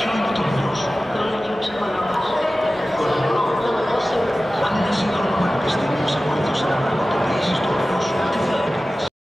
achando muito grosso.